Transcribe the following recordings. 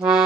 Mm-hmm.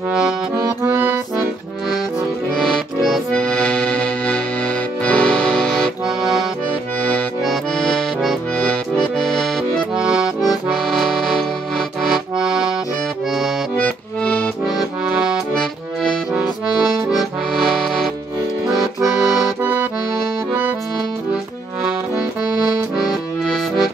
Og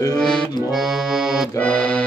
urettferdig ødmaga.